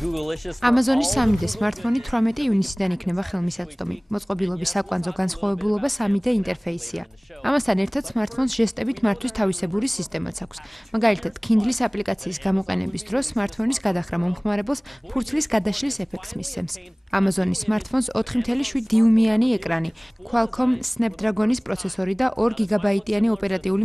Amazon-ის 3D smartphone 18 ივნისიდან იქნება ხელმისაწვდომი. მოწყობილობის საკვანძო განსხვავებულობა 3D ინტერფეისია. ამასთან ერთად smartphone-ს ჟესტებით მართვის თავისებური სისტემაც აქვს. მაგალითად, Kindle-ის აპლიკაციის გამოყენების დროს smartphone-ის გადახრა მომხმარებელს ფურცლის გადაშლის ეფექტს მისცემს. Amazon-ის smartphone-ს 4.7 დიუმიანი ეკრანი, Qualcomm Snapdragon-ის პროცესორი და 2 გიგაბაიტიანი ოპერატიული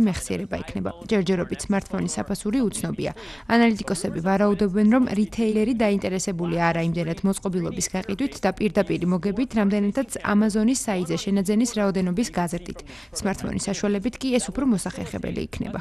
მეხსიერება იქნება. ჯერჯერობით smartphone-ის საფასური უცნობია. ანალიტიკოსები ვარაუდობენ, რომ რიტეილერი დაინტერესებული არა იმდენად მოწყობილობის გაყიდვით და პირდაპირ მოგებით, რამდენადაც Amazon-ის საიტზე შენაძენის რაოდენობის გაზრდით. smartphone-ის საშუალებით კი ეს უფრო მოსახერხებელი იქნება.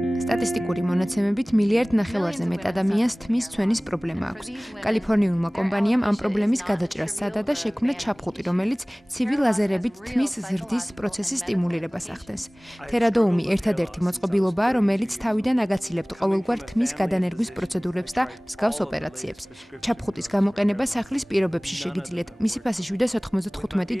სტატისტიკური მონაცემებით მილიარდ ნახევარზე მეტ ადამიანს თმის ცვენის პრობლემა აქვს. კალიფორნიულმა კომპანიამ ამ პრობლემის გადაჭრას სადა და შექმნა ჩაფხუტი, რომელიც ცივი ლაზერებით თმის ზრდის პროცესის სტიმულირებას ახდენს. თერადოუმი ერთადერთი მოწყობილობაა, რომელიც თავიდან აგაცილებთ ყოველგვარ თმის გადანერგვის პროცედურებს და მსგავს ოპერაციებს. ჩაფხუტის გამოყენება სახლის პირობებში შეგიძლიათ. მისი ფასი 795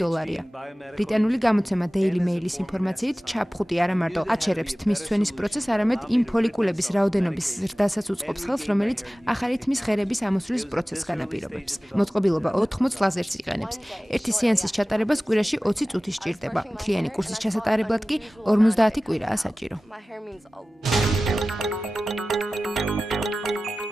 დოლარია. ბრიტანული გამოცემა Daily Mail-ის ინფორმაციით, ჩაფხუტი არა მარტო აჩერებს თმის ცვენის პროცესს, არამედ იმ ფოლიკულების რაოდენობის ზრდასაც უწყობს ხელს, რომელიც ახალი თმის ღერების ამოსვლის პროცესს განაპირობებს. მოწყობილობა 80 ლაზერს იყენებს. ერთი სეანსის ჩატარებას კვირაში 20 წუთი სჭირდება. მთლიანი კურსის ჩასატარებლად კი 50 კვირაა საჭირო.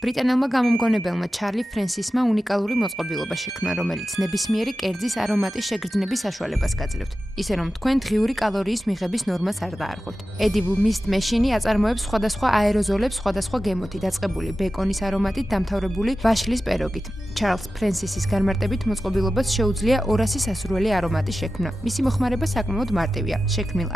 ბრიტანელმა გამომგონებელმა ჩარლი ფრენსისმა უნიკალური მოწყობილობა შექმნა, რომელიც ნებისმიერი კერძის არომატის შეგრძნების საშუალებას გაძლევთ, ისე რომ თქვენ დღიური კალორიის მიღების ნორმას არ დაარღვევთ. Edible Mist Machine აწარმოებს სხვადასხვა აეროზოლებს სხვადასხვა გემოთი დაწყებული ბეკონის არომატით დამთავრებული ვაშლის პეროგით. ჩარლს ფრენსისის განმარტებით მოწყობილობას შეუძლია 200 სასურველი არომატი შექმნა. მისი მოხმარება საკმაოდ მარტივია. შექმნილ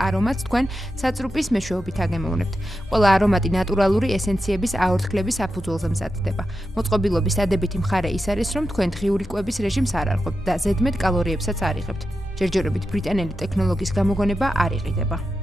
არომატს თქვენ საწრუპის მეშვეობით აგემოვნებთ. ყველა არომატი ნატურალური ესენციების აორთქლების საფუძველზე მზადდება. მოწყობილობის დადებითი მხარე ის არის, რომ თქვენ დღიური კვების რეჟიმს არ არხობთ და ზედმეტ კალორიებსაც არ იღებთ. ჯერჯერობით ბრიტანელი ტექნოლოგიის გამოგონება არ იყიდება.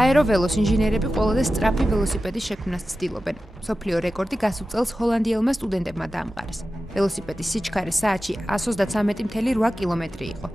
აეროველოს ინჟინერები ყველაზე სწრაფი ველოსიპედის შექმნას ცდილობენ. სოფლიო რეკორდი გასულ წელს ჰოლანდიელმა სტუდენტებმა დაამყარეს. ველოსიპედის სიჩქარე საათში 133.8 კილომეტრი იყო.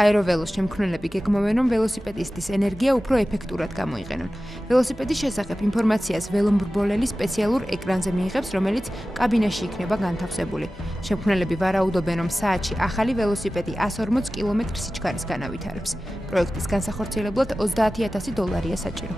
აეროველოს შემქმნელები გეგმავენ, რომ ველოსიპედისტის ენერგია უფრო ეფექტურად გამოიყენონ. ველოსიპედის შესახებ ინფორმაციას ველომბრბოლელი სპეციალურ ეკრანზე მიიღებს, რომელიც კაბინაში იქნება განთავსებული. შემქმნელები ვარაუდობენ, რომ საათში ახალი ველოსიპედი 140 კილომეტრის სიჩქარეს განავითარებს. პროექტის განსახორციელებლად 30000 დოლარია საჭირო.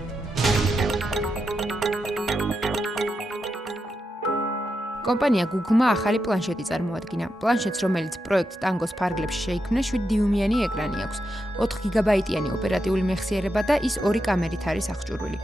კომპანია Google-მა ახალი პლანშეტი წარმოადგინა. პლანშეტს, რომელიც პროექტ Tango-ს ფარგლებში შეიქმნა, 7 დიუმიანი ეკრანი აქვს, 4 გიგაბაიტიანი ოპერატიული მეხსიერება და ის ორი კამერით არის აღჭურვილი.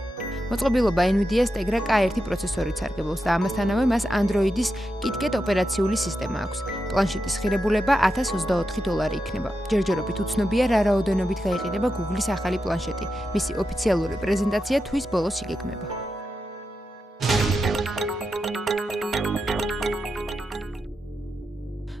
მოწყობილობა Nvidia-ს Tegra K1 პროცესორით სარგებლობს და ამასთანავე მას Android-ის KitKat ოპერაციული სისტემა აქვს. პლანშეტის ღირებულება 1024 დოლარი იქნება. ჯერჯერობით უცნობია რა რაოდენობით გაიყიდება Google-ის ახალი პლანშეტი. მისი ოფიციალური პრეზენტაცია თვის ბოლოს იგეგმება.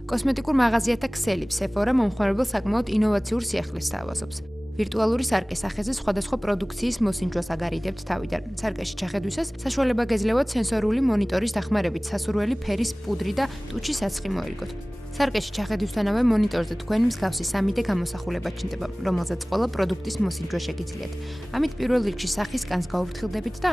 კოსმეტიკურ მაღაზიათა ქსელი Sephora მომხმარებელს საკმაოდ ინოვაციურ სიახლეს თავაზობს. ვირტუალური სარკე სახეზე სხვადასხვა პროდუქციის მოსინჯვას აგარიდებთ თავიდან. სარკეში ჩახედვისას საშუალება გეძლევათ სენსორული მონიტორის დახმარებით სასურველი ფერის პუდრი და ტუჩი საცხი მოელგოთ. სარკეში ჩახედვისთანავე მონიტორზე თქვენი მსგავსი 3D გამოსახულება ჩნდება, რომელზეც ყველა პროდუქტის მოსინჯვა შეგიძლიათ. ამით პირველ რიგში სახის კანს გაუფრთხილდებით და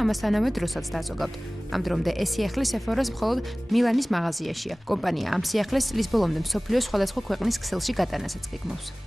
ამასთანავე დროსაც დაზოგავთ. ამ დრომდე ეს სიახლე Sephora-ს მხოლოდ მილანის მაღაზიაშია. კომპანია ამ სიახლეს წლის ბოლომდე მსოფლიოს სხვადასხვა ქვეყნის ქსელში გატანასაც გეგმავს.